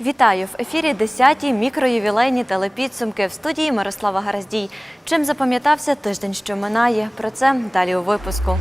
Вітаю в ефірі 10-ті мікроювілейні телепідсумки в студії Мирослава Гараздій. Чим запам'ятався тиждень, що минає? Про це далі у випуску.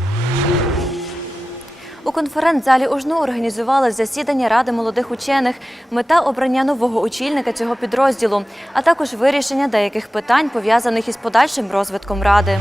У конференц-залі ОЖНУ організували засідання Ради молодих учених, мета обрання нового очільника цього підрозділу, а також вирішення деяких питань, пов'язаних із подальшим розвитком ради.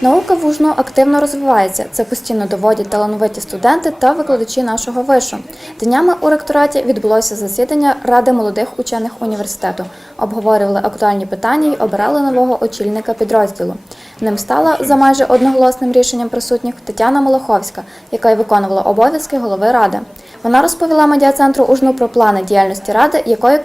Наука в УЖНУ активно розвивається. Це постійно доводять талановиті студенти та викладачі нашого вишу. Днями у ректораті відбулося засідання Ради молодих учених університету. Обговорювали актуальні питання й обирали нового очільника підрозділу. Ним стала за майже одноголосним рішенням присутніх Тетяна Малаховська, яка й виконувала обов'язки голови ради. Вона розповіла медіа-центру УЖНУ про плани діяльності ради, якою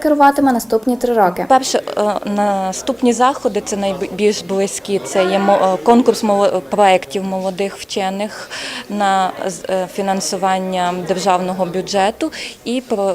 керуватиме наступні три роки. Перше, е, наступні заходи це найбільш близькі. Це є е, конкурс проєктів молодих вчених на е, фінансування державного бюджету і про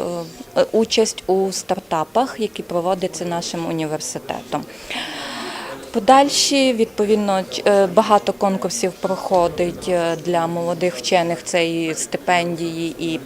участь у стартапах, які проводяться нашим університетом. Подальші відповідно е, багато конкурсів проходить е, для молодих вчених. Це і стипендії, і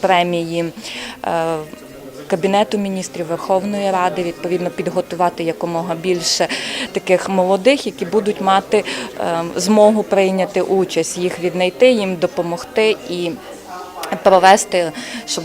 премії. е, Кабінету міністрів Верховної Ради відповідно підготувати якомога більше таких молодих, які будуть мати змогу прийняти участь, їх віднайти, їм допомогти і провести, щоб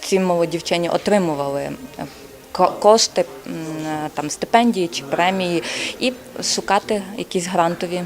ці молоді вчені отримували кошти, там стипендії чи премії, і шукати якісь грантові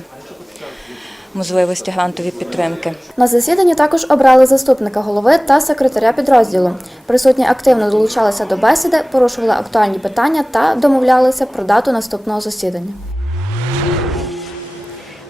можливості, грантові підтримки. На засіданні також обрали заступника голови та секретаря підрозділу. Присутні активно долучалися до бесіди, порушували актуальні питання та домовлялися про дату наступного засідання.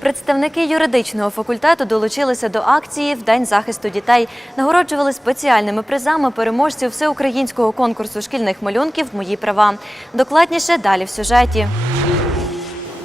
Представники юридичного факультету долучилися до акції в День захисту дітей. Нагороджували спеціальними призами переможців всеукраїнського конкурсу шкільних малюнків Мої права. Докладніше далі в сюжеті.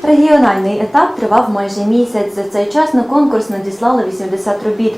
Регіональний етап тривав майже місяць. За цей час на конкурс надіслали 80 робіт.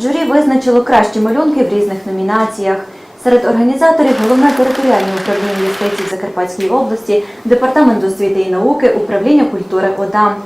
Журі визначило кращі малюнки в різних номінаціях. Серед організаторів головне територіальне управління юстиції Закарпатської області, департамент освіти і науки, управління культури ОДА.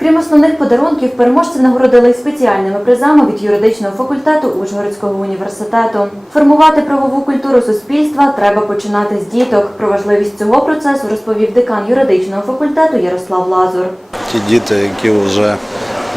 Крім основних подарунків, переможці нагородили спеціальними призами від юридичного факультету Ужгородського університету. Формувати правову культуру суспільства треба починати з діток. Про важливість цього процесу розповів декан юридичного факультету Ярослав Лазур. ті діти, які вже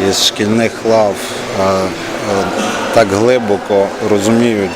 із шкільних лав е, е, так глибоко розуміють,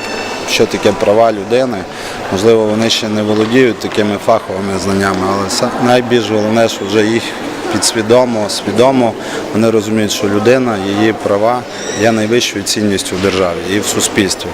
що таке права людини. Можливо, вони ще не володіють такими фаховими знаннями, але найбільш головне, що вже їх підсвідомо, свідомо вони розуміють, що людина, її права є найвищою цінністю в державі і в суспільстві.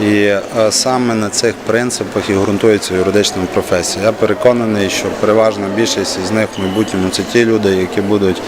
І е, саме на цих принципах і ґрунтується юридична професія. Я переконаний, що переважна більшість із них в майбутньому це ті люди, які будуть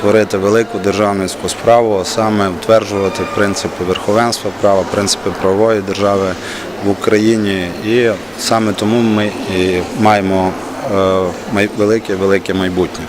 творити велику державницьку справу, а саме утверджувати принципи верховенства права, принципи правової держави в Україні. І саме тому ми і маємо е, велике велике майбутнє.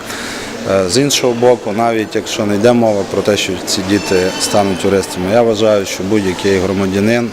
Е, З іншого боку, навіть якщо не йде мова про те, що ці діти стануть юристами, я вважаю, що будь-який громадянин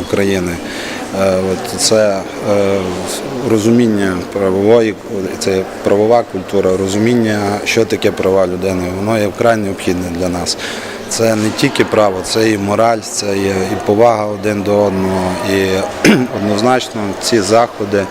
України е, це е, розуміння правової, це правова культура, розуміння, що таке права людини, воно є вкрай необхідне для нас. Це не тільки право, це і мораль, це і повага один до одного. І однозначно ці заходи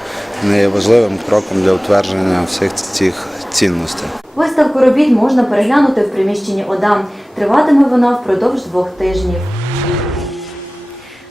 не є важливим кроком для утвердження всіх цих цінностей. Виставку робіт можна переглянути в приміщенні ОДА. Триватиме вона впродовж двох тижнів.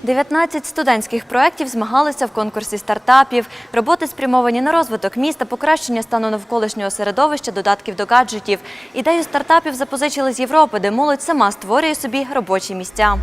19 студентських проєктів змагалися в конкурсі стартапів. Роботи спрямовані на розвиток міста, покращення стану навколишнього середовища, додатків до гаджетів. Ідею стартапів запозичили з Європи, де молодь сама створює собі робочі місця.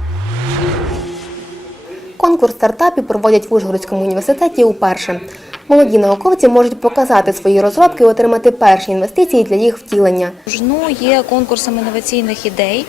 Конкурс стартапів проводять в Ужгородському університеті уперше. Молоді науковці можуть показати свої розробки і отримати перші інвестиції для їх втілення. Жну є конкурсом інноваційних ідей,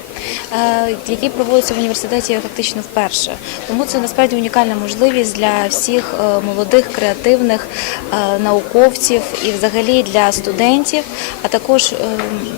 е, які проводяться в університеті фактично вперше. Тому це насправді унікальна можливість для всіх е, молодих креативних е, науковців і взагалі для студентів, а також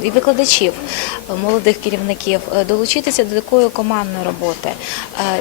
і викладачів, молодих керівників долучитися до такої командної роботи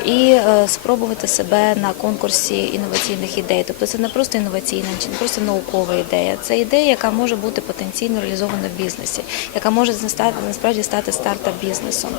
і спробувати себе на конкурсі інноваційних ідей. Тобто це не просто інноваційна, чи не просто наукова ідея, це ідея, яка може бути потенційно реалізована в бізнесі, яка може насправді стати стартап-бізнесом,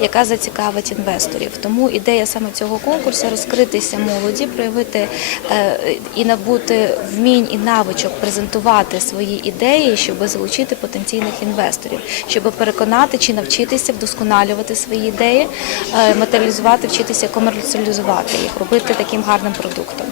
яка зацікавить інвесторів. Тому ідея саме цього конкурсу розкритися молоді, проявити е, і набути вмінь і навичок презентувати свої ідеї, щоб залучити потенційних інвесторів, щоб переконати чи навчитися вдосконалювати свої ідеї, е, матеріалізувати, вчитися комерціалізувати їх, робити таким гарним продуктом.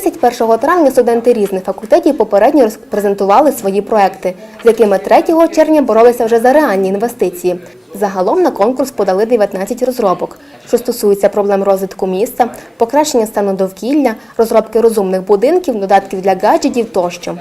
31 травня студенти різних факультетів попередньо презентували свої проекти, з якими 3 червня боролися вже за реальні інвестиції. Загалом на конкурс подали 19 розробок, що стосуються проблем розвитку міста, покращення стану довкілля, розробки розумних будинків, додатків для гаджетів тощо.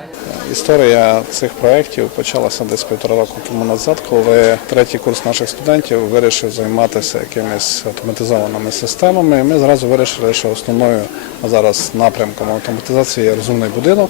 Історія цих проєктів почалася десь півтора року тому назад, коли третій курс наших студентів вирішив займатися якимись автоматизованими системами. І ми зразу вирішили, що основною зараз напрямком автоматизації є розумний будинок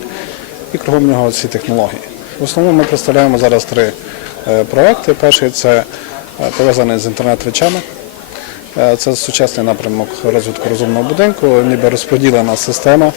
і кругом нього ці технології. В основному ми представляємо зараз три е, проекти. Перший це пов'язаний з інтернет-речами. Е, Це сучасний напрямок розвитку розумного будинку, ніби розподілена система,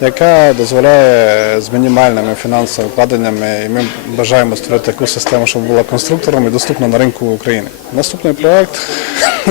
яка дозволяє з мінімальними фінансовими вкладеннями, і ми бажаємо створити таку систему, щоб була конструктором і доступна на ринку України. Наступний проект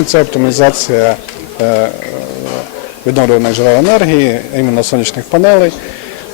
це оптимізація е, відновлюваних джерел енергії, іменно сонячних панелей.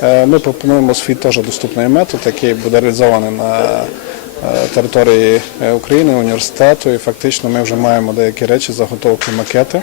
Е, Ми пропонуємо свій теж доступний метод, який буде реалізований на е, території е, України, університету, і фактично ми вже маємо деякі речі, заготовки, макети.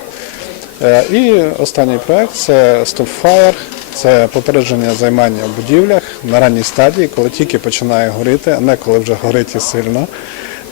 Е, І останній проект це StopFire, це попередження займання в будівлях на ранній стадії, коли тільки починає горіти, а не коли вже горить і сильно.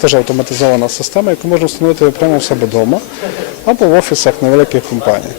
Теж автоматизована система, яку можна встановити прямо в себе вдома або в офісах невеликих компаній.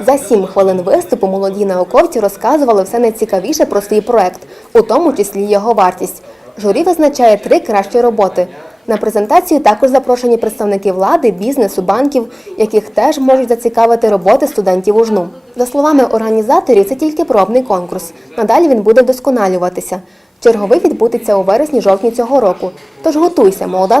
За сім хвилин виступу молоді науковці розказували все найцікавіше про свій проект, у тому числі його вартість. Журі визначає три кращі роботи. На презентацію також запрошені представники влади, бізнесу, банків, яких теж можуть зацікавити роботи студентів УЖНУ. За словами організаторів, це тільки пробний конкурс. Надалі він буде вдосконалюватися. Черговий відбудеться у вересні-жовтні цього року. Тож готуйся, молода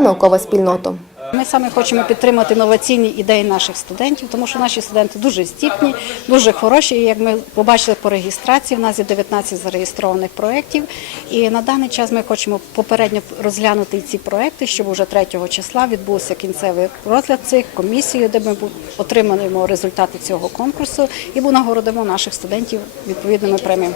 наукова спільнота. Ми саме хочемо підтримати інноваційні ідеї наших студентів, тому що наші студенти дуже здібні, дуже хороші. І як ми побачили по реєстрації, в нас є 19 зареєстрованих проєктів. І на даний час ми хочемо попередньо розглянути ці проєкти, щоб уже 3 числа відбувся кінцевий розгляд цих комісією, де ми отримаємо результати цього конкурсу і нагородимо наших студентів відповідними преміями.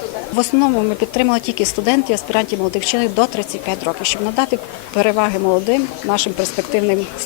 В основному ми підтримали тільки студентів, аспірантів молодих вчених до 35 років, щоб надати переваги молодим нашим перспективним студентам.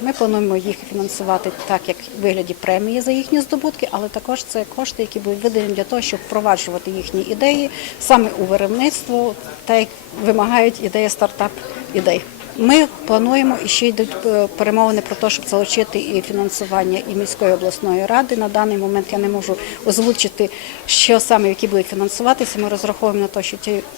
Ми плануємо їх фінансувати так, як в вигляді премії за їхні здобутки, але також це кошти, які будуть виділені для того, щоб впроваджувати їхні ідеї саме у виробництво, так як вимагають ідеї стартап ідей. Ми плануємо і ще йдуть е, перемовини про те, щоб залучити і фінансування і міської обласної ради. На даний момент я не можу озвучити, що саме які будуть фінансуватися. Ми розраховуємо на те, що ті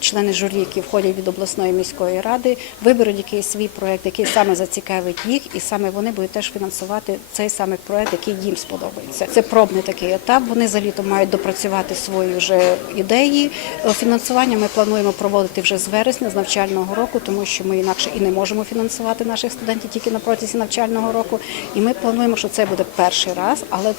члени журі, які входять від обласної міської ради, виберуть якийсь свій проект, який саме зацікавить їх, і саме вони будуть теж фінансувати цей саме проект, який їм сподобається. Це пробний такий етап. Вони за літо мають допрацювати свої вже ідеї. Фінансування ми плануємо проводити вже з вересня, з навчального року, тому що ми інакше і не можемо фінансувати наших студентів тільки на протязі навчального року. І ми плануємо, що це буде перший раз, але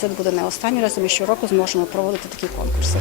це буде не останній раз. Ми щороку зможемо проводити такі конкурси.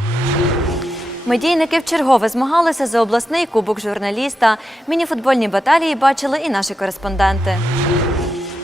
Медійники вчергове змагалися за обласний кубок журналіста. Мініфутбольні баталії бачили і наші кореспонденти.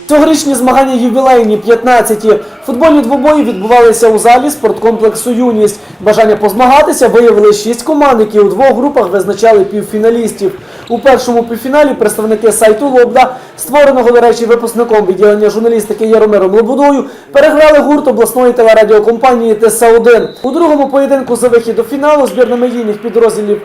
Цьогорічні змагання ювілейні 15-ті. Футбольні двобої відбувалися у залі спорткомплексу Юність. Бажання позмагатися виявили шість команд, які у двох групах визначали півфіналістів. У першому півфіналі представники сайту Лобда, створеного, до речі, випускником відділення журналістики Яромиром Лобудою, переграли гурт обласної телерадіокомпанії ТС-1. У другому поєдинку за вихід до фіналу збірна медійних підрозділів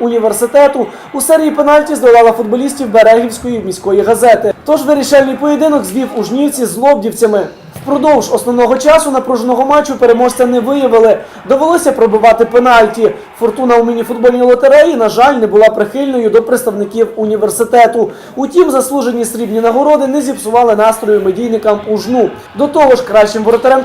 університету у серії пенальті здолала футболістів Берегівської міської газети. Тож вирішальний поєдинок звів ужнівці з лобдівцями. Впродовж основного часу напруженого матчу переможця не виявили. Довелося пробивати пенальті. Фортуна у мініфутбольній лотереї, на жаль, не була прихильною до представників університету. Утім, заслужені срібні нагороди не зіпсували настрою медійникам у жну. До того ж, кращим воротарем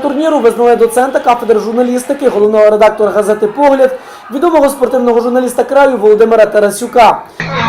турніру визнали доцента кафедри журналістики, головного редактора газети Погляд, відомого спортивного журналіста краю Володимира Тарасюка.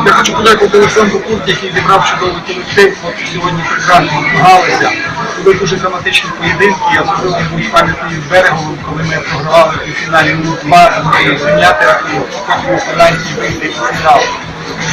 Я хочу подякувати Олександру Курті, який зібрав чудовий колектив. Сьогодні прекрасно змагалися. Були дуже драматичні поєдинки. Я особливо був пам'ятний з берегом, коли ми програвали у фіналі 0-2, зрівняти рахунок, потім у вийти у фінал.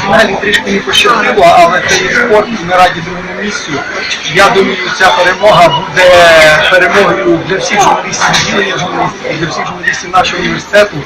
Фіналі трішки не пощастило, але це є спорт, і ми раді другому місцю. Я думаю, ця перемога буде перемогою для всіх журналістів відділення журналістики, для всіх журналістів нашого університету.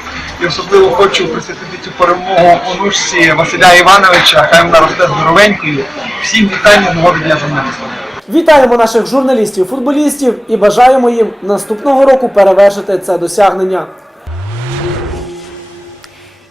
І особливо хочу присвятити цю перемогу онучці Василя Івановича, хай вона росте здоровенькою. Всім вітання з нагоди для журналістів. Вітаємо наших журналістів, футболістів і бажаємо їм наступного року перевершити це досягнення.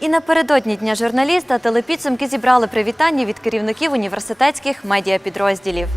І напередодні Дня журналіста телепідсумки зібрали привітання від керівників університетських медіапідрозділів.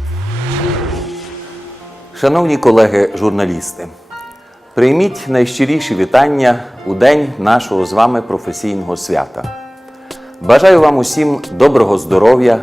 Шановні колеги-журналісти, прийміть найщиріші вітання у день нашого з вами професійного свята. Бажаю вам усім доброго здоров'я,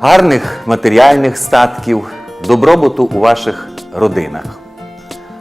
гарних матеріальних статків, добробуту у ваших родинах.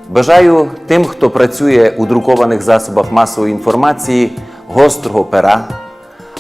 Бажаю тим, хто працює у друкованих засобах масової інформації, гострого пера,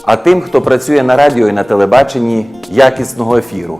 а тим, хто працює на радіо і на телебаченні, якісного ефіру.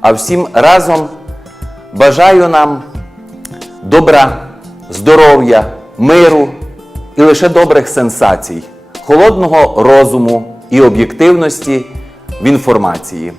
А всім разом бажаю нам добра, здоров'я, миру і лише добрих сенсацій, холодного розуму і об'єктивності в інформації.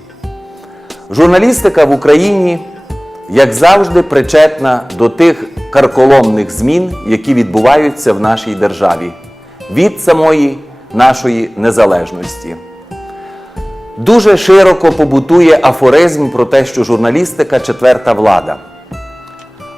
Журналістика в Україні, як завжди, причетна до тих карколомних змін, які відбуваються в нашій державі від самої нашої незалежності. Дуже широко побутує афоризм про те, що журналістика четверта влада.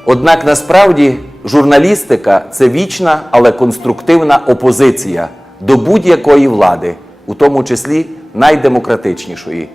Однак насправді журналістика це вічна, але конструктивна опозиція до будь-якої влади, у тому числі найдемократичнішої.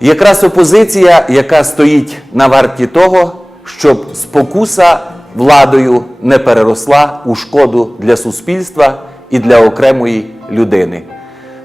Якраз опозиція, яка стоїть на варті того, щоб спокуса владою не переросла у шкоду для суспільства і для окремої людини.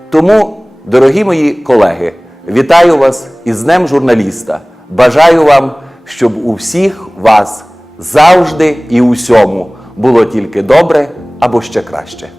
Тому, дорогі мої колеги, вітаю вас із Днем журналіста. Бажаю вам, щоб у всіх вас завжди і усьому було тільки добре або ще краще.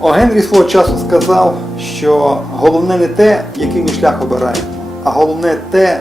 О Генрі свого часу сказав, що головне не те, який ми шлях обираємо, а головне те,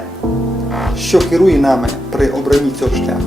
що керує нами при обранні цього шляху.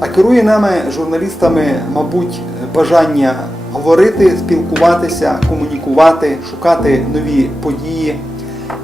А керує нами, журналістами, мабуть, бажання говорити, спілкуватися, комунікувати, шукати нові події,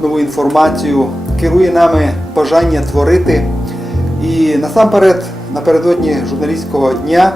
нову інформацію. Керує нами бажання творити. І насамперед, напередодні журналістського дня,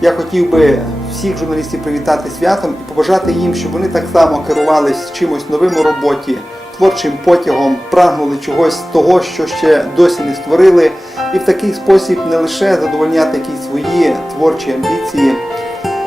я хотів би всіх журналістів привітати святом і побажати їм, щоб вони так само керувались чимось новим у роботі, творчим потягом, прагнули чогось того, що ще досі не створили, і в такий спосіб не лише задовольняти якісь свої творчі амбіції,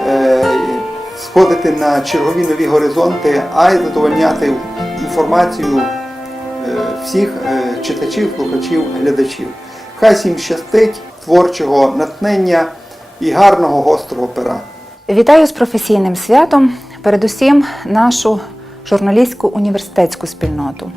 е, сходити на чергові нові горизонти, а й задовольняти інформацію е, всіх е, читачів, слухачів, глядачів. Хай всім щастить творчого натхнення і гарного гострого пера. Вітаю з професійним святом, передусім нашу журналістську університетську спільноту,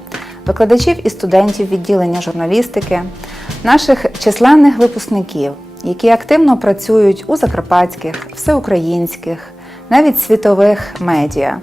викладачів і студентів відділення журналістики, наших численних випускників, які активно працюють у закарпатських, всеукраїнських, навіть світових медіа,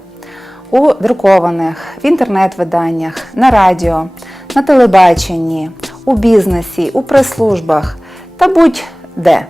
у друкованих, в інтернет-виданнях, на радіо, на телебаченні, у бізнесі, у прес-службах та будь-де.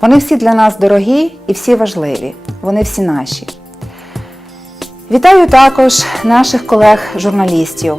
Вони всі для нас дорогі і всі важливі. Вони всі наші. Вітаю також наших колег-журналістів,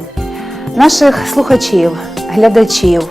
наших слухачів, глядачів,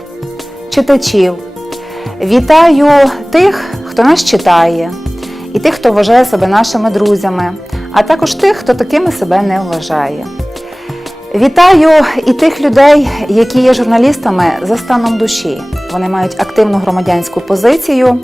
читачів. Вітаю тих, хто нас читає, і тих, хто вважає себе нашими друзями, а також тих, хто такими себе не вважає. Вітаю і тих людей, які є журналістами за станом душі. Вони мають активну громадянську позицію,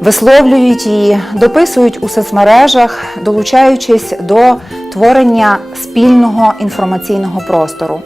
висловлюють її, дописують у соцмережах, долучаючись до творення спільного інформаційного простору.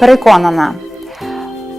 Переконана,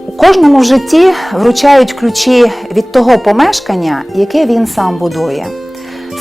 у Кожному в житті вручають ключі від того помешкання, яке він сам будує.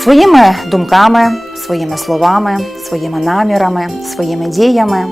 Своїми думками, своїми словами, своїми намірами, своїми діями.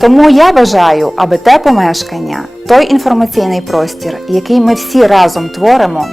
Тому я бажаю, аби те помешкання, той інформаційний простір, який ми всі разом творимо,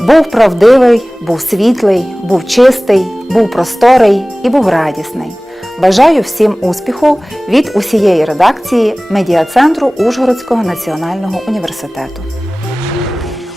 був правдивий, був світлий, був чистий, був просторий і був радісний. Бажаю всім успіху від усієї редакції медіа-центру Ужгородського національного університету.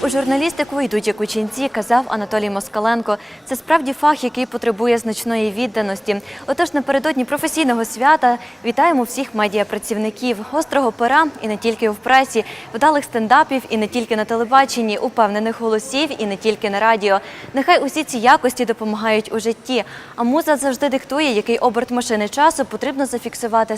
У журналістику йдуть як ученці, казав Анатолій Москаленко. Це справді фах, який потребує значної відданості. Отож, напередодні професійного свята вітаємо всіх медіапрацівників, гострого пера і не тільки в пресі, вдалих стендапів і не тільки на телебаченні, упевнених голосів і не тільки на радіо. Нехай усі ці якості допомагають у житті. А муза завжди диктує, який оберт машини часу потрібно зафіксувати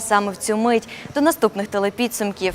саме в цю мить. До наступних телепідсумків.